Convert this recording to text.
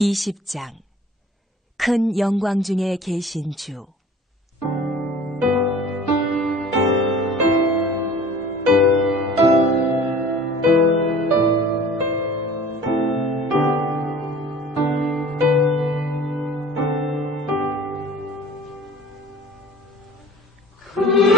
20장. 큰 영광 중에 계신 주. 그...